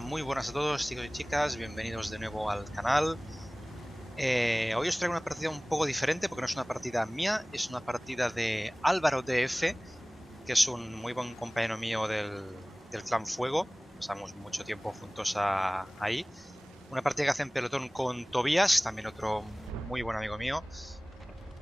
Muy buenas a todos chicos y chicas, bienvenidos de nuevo al canal. Eh, hoy os traigo una partida un poco diferente porque no es una partida mía, es una partida de Álvaro DF, que es un muy buen compañero mío del, clan Fuego. Pasamos mucho tiempo juntos ahí. Una partida que hace en pelotón con Tobías, también otro muy buen amigo mío.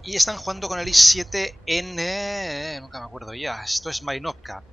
Y están jugando con el i7 en... Eh, nunca me acuerdo ya, esto es Marinovka.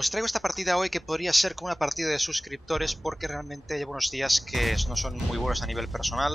Os traigo esta partida hoy que podría ser como una partida de suscriptores porque realmente llevo unos días que no son muy buenos a nivel personal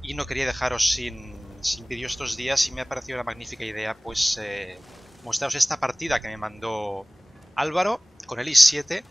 y no quería dejaros sin, sin vídeo estos días y me ha parecido una magnífica idea pues eh, mostraros esta partida que me mandó Álvaro con el i7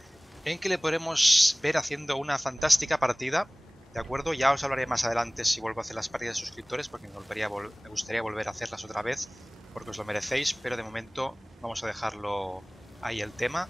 en que le podremos ver haciendo una fantástica partida ¿De acuerdo? Ya os hablaré más adelante si vuelvo a hacer las partidas de suscriptores porque me, me gustaría volver a hacerlas otra vez porque os lo merecéis, pero de momento vamos a dejarlo ahí el tema.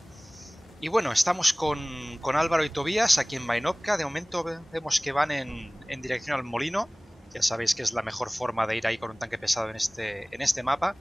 Y bueno, estamos con, con Álvaro y Tobías aquí en Mainopka. De momento vemos que van en, en, dirección al molino. Ya sabéis que es la mejor forma de ir ahí con un tanque pesado en este, en este mapa.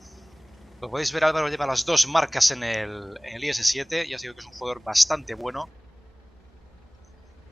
Como podéis ver, Álvaro lleva las dos marcas en el, en el IS-7. Ya os digo que es un jugador bastante bueno.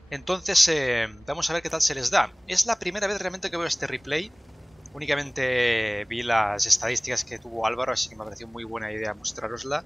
Entonces, eh, vamos a ver qué tal se les da. Es la primera vez realmente que veo este replay. Únicamente vi las estadísticas que tuvo Álvaro, así que me pareció muy buena idea mostrarosla.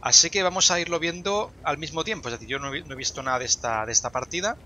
Así que vamos a irlo viendo al mismo tiempo, es decir, yo no he, visto nada de esta, de esta partida.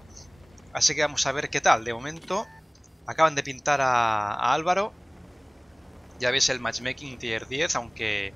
Así que vamos a ver qué tal. De momento acaban de pintar a, Álvaro. Ya veis el matchmaking tier 10, aunque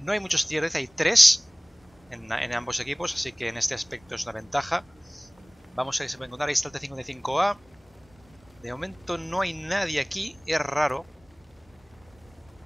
no hay muchos tier 10, hay 3 en, ambos equipos, así que en este aspecto es una ventaja. Vamos a encontrar. Ahí está el T55A. De momento no hay nadie aquí, es raro.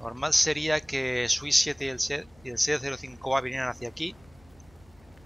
Normal sería que Swiss 7 y el, y el 05A vinieran hacia aquí.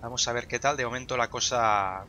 Vamos a ver qué tal. De momento la cosa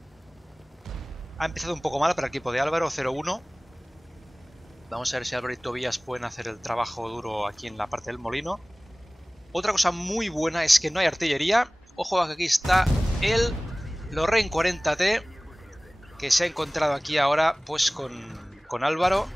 ha empezado un poco mal para el equipo de Álvaro, 0-1. Vamos a ver si Álvaro y Tobías pueden hacer el trabajo duro aquí en la parte del molino. Otra cosa muy buena es que no hay artillería. Ojo que aquí está el Lorraine 40T que se ha encontrado aquí ahora pues con, con Álvaro.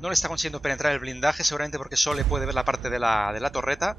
No le está consiguiendo penetrar el blindaje, seguramente porque solo le puede ver la parte de la, de la torreta.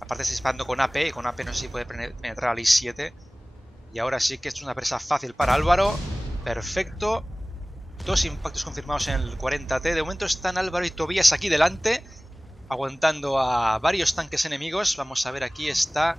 Aparte se disparando con AP, y con AP no sé si puede penetrar al I-7. Y ahora sí que esto es una presa fácil para Álvaro. Perfecto. Dos impactos confirmados en el 40T. De momento están Álvaro y Tobías aquí delante. Aguantando a varios tanques enemigos. Vamos a ver, aquí está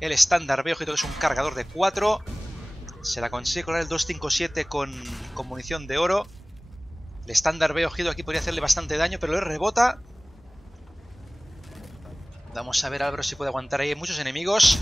el estándar B, que es un cargador de 4. Se la consigue colar el 257 con, con munición de oro. El estándar B, ojito, aquí podría hacerle bastante daño, pero le rebota. Vamos a ver Álvaro si puede aguantar ahí. muchos enemigos.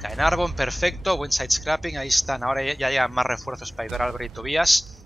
Caen Arbon, perfecto. Buen side scrapping, ahí están. Ahora ya, ya más refuerzos para ayudar a Álvaro y Tobías.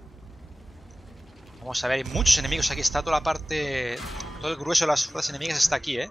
Vamos a ver, hay muchos enemigos. Aquí está toda la parte... Todo el grueso de las fuerzas enemigas está aquí, ¿eh?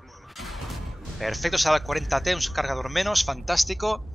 Perfecto, sale al 40T, un cargador menos, fantástico.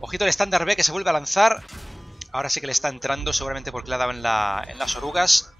Ojito el estándar B que se vuelve a lanzar. Ahora sí que le está entrando, seguramente porque le ha dado en, las orugas.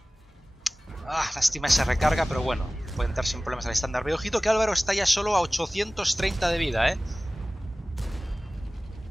Ah, lástima esa recarga, pero bueno, puede entrar sin problemas al estándar. Veo, ojito que Álvaro está ya solo a 830 de vida, ¿eh?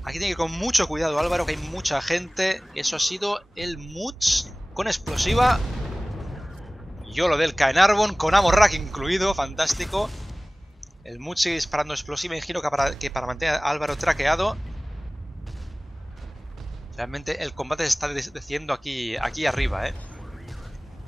Aquí tiene que ir con mucho cuidado Álvaro, que hay mucha gente. Eso ha sido el Muts con explosiva. Yo lo del Caenarbon con Amorrak incluido, fantástico. El Muts sigue disparando explosiva. Imagino que para, que para mantener a Álvaro traqueado Realmente el combate se está decidiendo aquí, aquí arriba, ¿eh?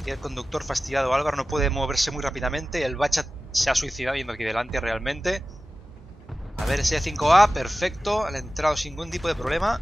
Y el conductor fastidiado Álvaro no puede moverse muy rápidamente. El Bachat se ha suicidado yendo aquí delante realmente. A ver, ese 5A, perfecto. Ha entrado sin ningún tipo de problema.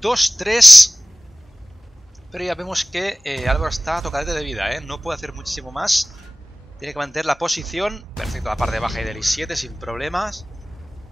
2-3. Pero ya vemos que eh, Álvaro está a tocadete de vida, ¿eh? No puede hacer muchísimo más. Tiene que mantener la posición. Perfecto, la parte baja y del I7 sin problemas.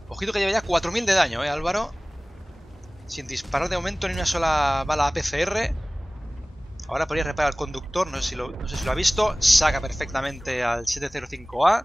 Ojito que lleva ya 4.000 de daño, ¿eh, Álvaro? Sin disparar de momento ni una sola bala APCR. Ahora podría reparar al conductor, no sé si lo, ha visto. Saca perfectamente al 705A.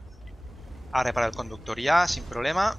Ha reparado el conductor ya, sin problema.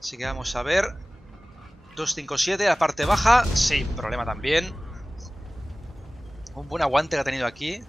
Así que vamos a ver. 257, la parte baja, sin problema también. Un buen aguante que ha tenido aquí.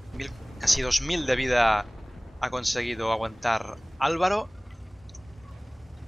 casi 2000 de vida ha conseguido aguantar Álvaro.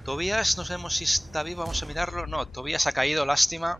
Tobías, no sabemos si está vivo, vamos a mirarlo. No, Tobías ha caído, lástima.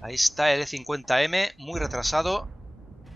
Ahí está el E50M, muy retrasado.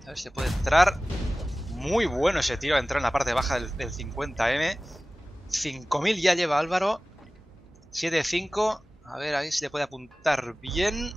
A ver si puede entrar. Muy bueno ese tiro, entrar en la parte baja del, 50M. 5000 ya lleva Álvaro. 7-5. A ver, ahí se le puede apuntar bien.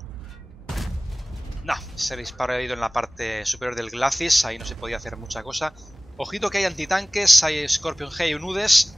No, se disparo ha ido en la parte superior del Glacis. Ahí no se podía hacer mucha cosa. Ojito que hay antitanques, hay Scorpion G y un Udes.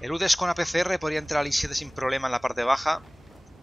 El Udes con APCR podría entrar al I-7 sin problema en la parte baja.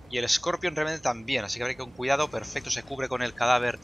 Y el Scorpion realmente también, así que habrá que con cuidado. Perfecto, se cubre con el cadáver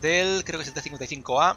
del... creo que es el T-55A.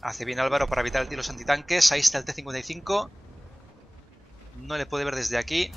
Hace bien Álvaro para evitar el tiro los antitanques. Ahí está el T-55. No le puede ver desde aquí.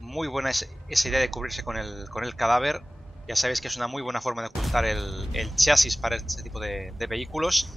Muy buena esa idea de cubrirse con el, con el cadáver. Ya sabéis que es una muy buena forma de ocultar el, chasis para este tipo de, vehículos.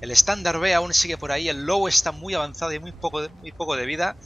El estándar B aún sigue por ahí. El low está muy avanzado y muy poco de, muy poco de vida.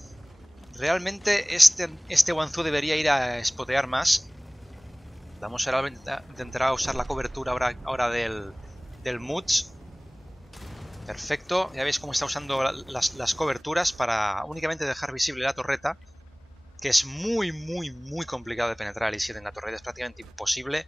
Realmente este, este debería ir a spotear más. Vamos a intentar usar la cobertura ahora, ahora del, del. Perfecto, ya veis cómo está usando las, coberturas para únicamente dejar visible la torreta, que es muy, muy, muy complicado de penetrar el I-7 en la torreta, es prácticamente imposible.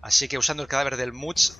Así que usando el cadáver del Much,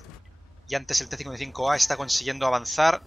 y antes el T-55A está consiguiendo avanzar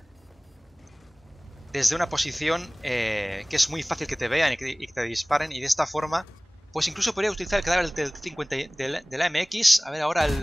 desde una posición eh, que es muy fácil que te vean y que, te disparen, y de esta forma, pues incluso podría utilizar el cadáver del T-50 de la MX. A ver, ahora el...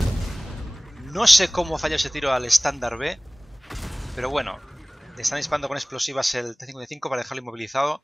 No sé cómo falla ese tiro al estándar B, pero bueno, le están disparando con explosivas el T-55 para dejarlo inmovilizado.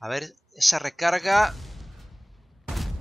A ver, esa recarga...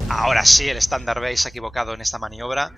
Ahora sí, el estándar B se ha equivocado en esta maniobra.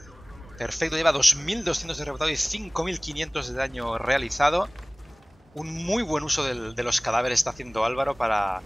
Perfecto, lleva 2.200 de rebotado y 5.500 de daño realizado. Un muy buen uso de los cadáveres está haciendo Álvaro para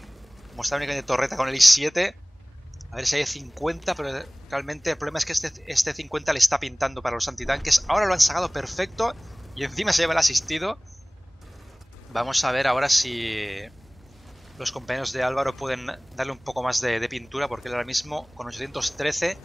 mostrar únicamente torreta con el I-7. A ver si hay 50, pero realmente el problema es que este, este 50 le está pintando para los antitanques. Ahora lo han sacado perfecto. Y encima se lleva el asistido. Vamos a ver ahora si los compañeros de Álvaro pueden darle un poco más de, pintura, porque él ahora mismo con 813,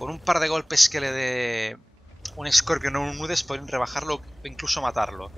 con un par de golpes que le dé un Scorpion o un Nudes, pueden rebajarlo o incluso matarlo.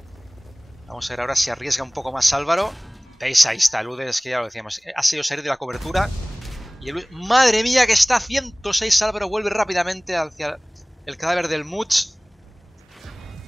Vamos a ver ahora si arriesga un poco más Álvaro. Veis, ahí está, el Udes, que ya lo decíamos, ha sido salir de la cobertura. Y el... ¡Madre mía que está! 106 Álvaro vuelve rápidamente hacia el cadáver del Much.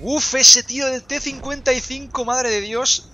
Uf, ese tío del T-55, madre de Dios.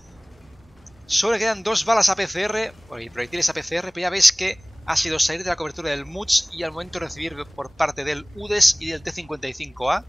Solo quedan dos balas APCR, y proyectiles APCR, pero ya veis que ha sido salir de la cobertura del Much y al momento recibir por parte del UDES y del T-55A.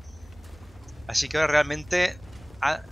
Así que ahora realmente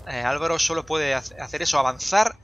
eh, Álvaro solo puede hacer eso, avanzar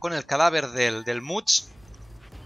con el cadáver del, del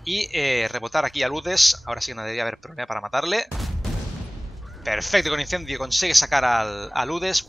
y eh, rebotar aquí al UDES. Ahora sí que no debería haber problema para matarle. Perfecto, con incendio consigue sacar al, al UDES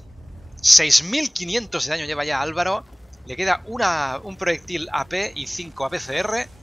6.500 de daño lleva ya Álvaro. Le queda una, un proyectil AP y 5 APCR.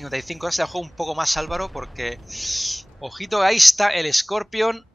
55 ahora se la un poco más Álvaro porque... Ojito, ahí está el Scorpion.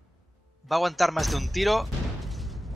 Va a aguantar más de un tiro.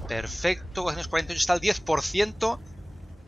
Perfecto, 48 está al 10%.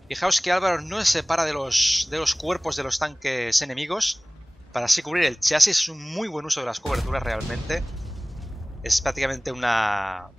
Fijaos que Álvaro no se separa de los, de los cuerpos de los tanques enemigos. Para así cubrir el chasis. Es un muy buen uso de las coberturas realmente. Es prácticamente una,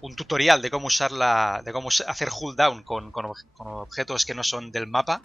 un tutorial de cómo usarla, de cómo hacer down con, con, objetos que no son del mapa.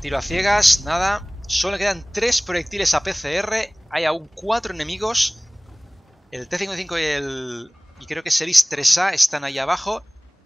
Tiro a ciegas, nada. Solo quedan tres proyectiles a PCR. Hay aún cuatro enemigos. El T-55 y el... Y creo que es el IS-3A están ahí abajo.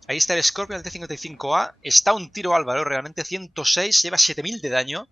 Ahí está el Scorpion, el T-55A. Está un tiro Álvaro, realmente 106. Lleva 7000 de daño.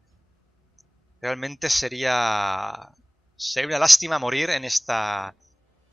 Realmente sería... Sería una lástima morir en esta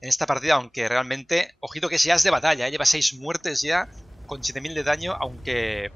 en esta partida, aunque realmente, ojito que ya es de batalla, ¿eh? lleva 6 muertes ya con 7000 de daño, aunque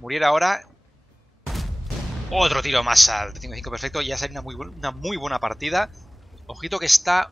muriera ahora. Otro tiro más al 55 perfecto, ya sería una muy, una muy buena partida. Ojito que está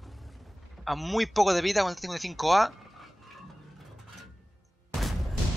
a muy poco de vida con el 55A.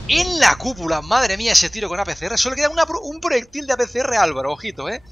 En la cúpula, madre mía, ese tiro con APCR. Solo queda un proyectil de APCR Álvaro, ojito, ¿eh?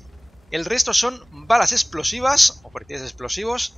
El resto son balas explosivas, o proyectiles explosivos.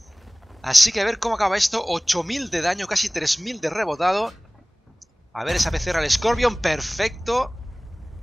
Así que a ver cómo acaba esto. 8000 de daño, casi 3000 de rebotado. A ver esa PCR al Scorpion, perfecto.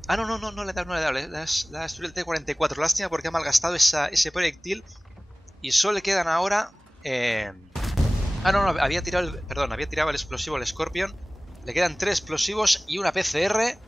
Ah, no, no, no, no le da, no le da, le da, destruir el T-44. Lástima porque ha malgastado ese proyectil. Y solo le quedan ahora... Eh... Ah, no, no, había tirado el... Perdón, había tirado el explosivo al Scorpion. Le quedan tres explosivos y una PCR.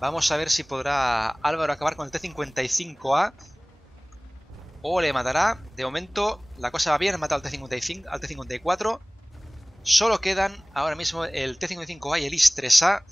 Vamos a ver si podrá Álvaro acabar con el T-55A o le matará. De momento la cosa va bien, ha matado al T-55, al T-54. Solo quedan ahora mismo el T-55A y el IS-3A.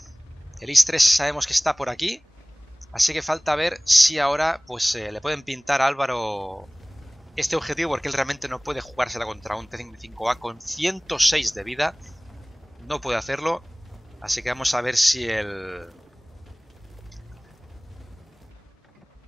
El IS-3 sabemos que está por aquí. Así que falta ver si ahora pues eh, le pueden pintar a Álvaro este objetivo porque él realmente no puede jugársela contra un T55A con 106 de vida. No puede hacerlo. Así que vamos a ver si el...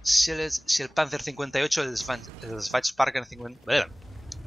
Si el, si el Panzer 58, el, el Schwarzparker 50...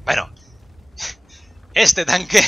Bueno, este tanque,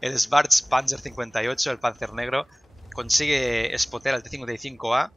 el Schwarz Panzer 58, el Panzer negro, consigue spotear al T55A.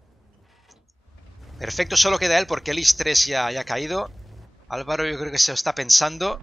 Perfecto, solo queda él porque el IS-3 ya, ya ha caído. Álvaro yo creo que se lo está pensando.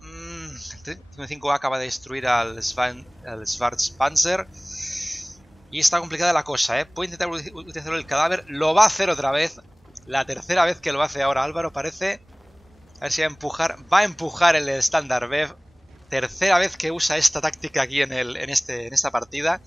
Mm, el T55A acaba de destruir al, Svan, Panzer. Y está complicada la cosa, ¿eh? Puede intentar utilizar el cadáver. Lo va a hacer otra vez. La tercera vez que lo hace ahora Álvaro parece. A ver si va a empujar. Va a empujar el Standard Bev. Tercera vez que usa esta táctica aquí en, el, en, este, en esta partida.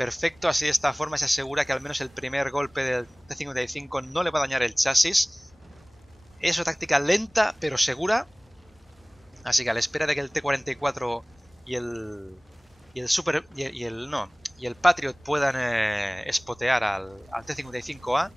Perfecto, así de esta forma se asegura que al menos el primer golpe del T-55 no le va a dañar el chasis. Es una táctica lenta pero segura. Así que a la espera de que el T-44 y el, y el Super... Y el, no, y el Patriot puedan eh, espotear al, al T-55A.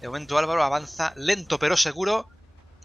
De momento Álvaro avanza lento pero seguro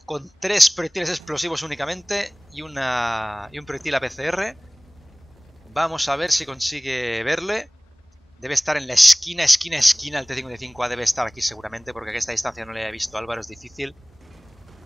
con tres proyectiles explosivos únicamente y, una, y un proyectil APCR. Vamos a ver si consigue verle. Debe estar en la esquina, esquina, esquina. El T-55A debe estar aquí seguramente porque a esta distancia no le he visto Álvaro, es difícil.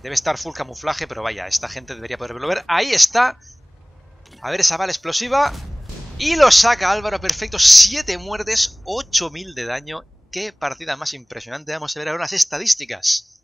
Debe estar full camuflaje, pero vaya, esta gente debería poderlo ver. ¡Ahí está! A ver esa bala explosiva. Y lo saca Álvaro, perfecto. Siete muertes, 8000 de daño. ¡Qué partida más impresionante! Vamos a ver ahora las estadísticas.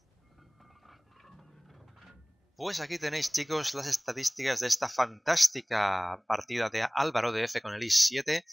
Pues aquí tenéis chicos las estadísticas de esta fantástica partida de Álvaro de F con el IS-7.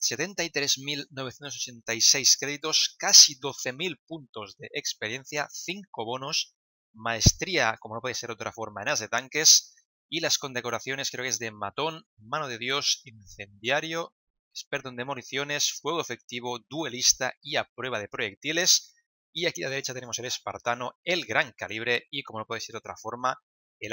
73.986 créditos, casi 12.000 puntos de experiencia, 5 bonos, maestría, como no puede ser de otra forma, en as de tanques, y las condecoraciones creo que es de matón, mano de dios, incendiario, experto en demoliciones, fuego efectivo, duelista y a prueba de proyectiles. Y aquí a la derecha tenemos el espartano, el gran calibre y, como no puede ser de otra forma, el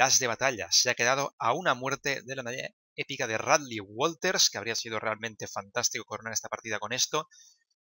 as de batalla. Se ha quedado a una muerte de la épica de Radley Walters, que habría sido realmente fantástico coronar esta partida con esto.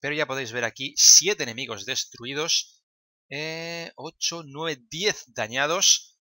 Pero ya podéis ver aquí 7 enemigos destruidos, 8, 9, 10 dañados,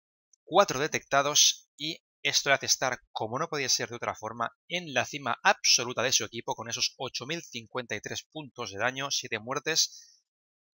4 detectados y esto le hace estar, como no podía ser de otra forma, en la cima absoluta de su equipo con esos 8053 puntos de daño, 7 muertes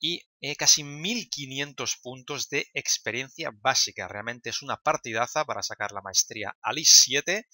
y eh, casi 1500 puntos de experiencia básica. Realmente es una partidaza para sacar la maestría Alice 7.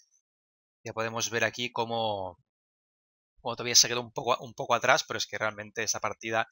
Ya podemos ver aquí cómo, todavía se quedó un poco, un poco atrás, pero es que realmente esa partida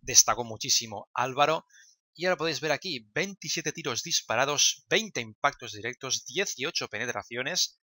destacó muchísimo Álvaro. Y ahora podéis ver aquí 27 tiros disparados, 20 impactos directos, 18 penetraciones,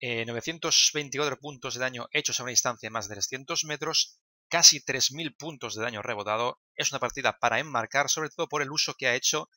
924 eh, puntos de daño hechos a una distancia de más de 300 metros casi 3.000 puntos de daño rebotado. Es una partida para enmarcar, sobre todo por el uso que ha hecho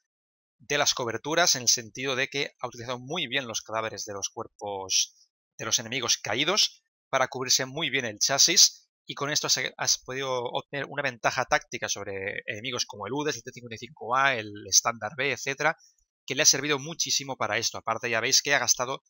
de las coberturas, en el sentido de que ha utilizado muy bien los cadáveres de los cuerpos de los enemigos caídos para cubrirse muy bien el chasis y con esto has podido obtener una ventaja táctica sobre enemigos como el UDES, el T-55A, el Standard B, etcétera, que le ha servido muchísimo para esto. Aparte ya veis que ha gastado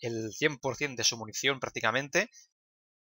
el 100% de su munición prácticamente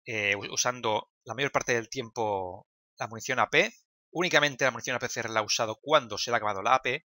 eh, usando la mayor parte del tiempo la munición AP. Únicamente la munición APCR la ha usado cuando se le ha acabado la AP.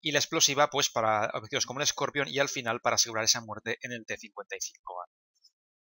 Y la explosiva, pues para objetivos como el Scorpion y al final para asegurar esa muerte en el T-55A.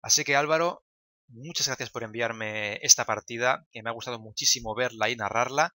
Así que Álvaro, muchas gracias por enviarme esta partida, que me ha gustado muchísimo verla y narrarla.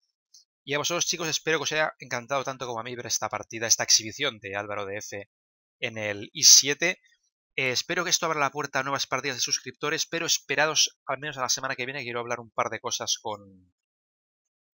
Y a vosotros chicos espero que os haya encantado tanto como a mí ver esta partida, esta exhibición de Álvaro de F en el I-7. Eh, espero que esto abra la puerta a nuevas partidas de suscriptores, pero esperados al menos a la semana que viene. Quiero hablar un par de cosas con,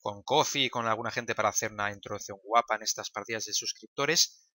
con Kofi y con alguna gente para hacer una introducción guapa en estas partidas de suscriptores.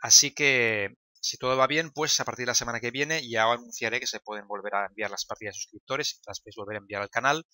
Así que, si todo va bien, pues a partir de la semana que viene ya anunciaré que se pueden volver a enviar las partidas de suscriptores, las podéis volver a enviar al canal,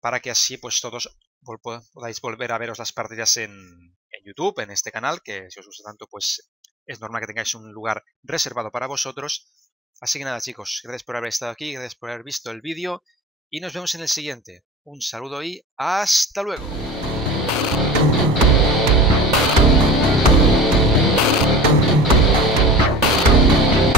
para que así pues todos podáis volver a veros las partidas en, en YouTube, en este canal, que si os gusta tanto, pues es normal que tengáis un lugar reservado para vosotros. Así que nada chicos, gracias por haber estado aquí, gracias por haber visto el vídeo y nos vemos en el siguiente. Un saludo y hasta luego.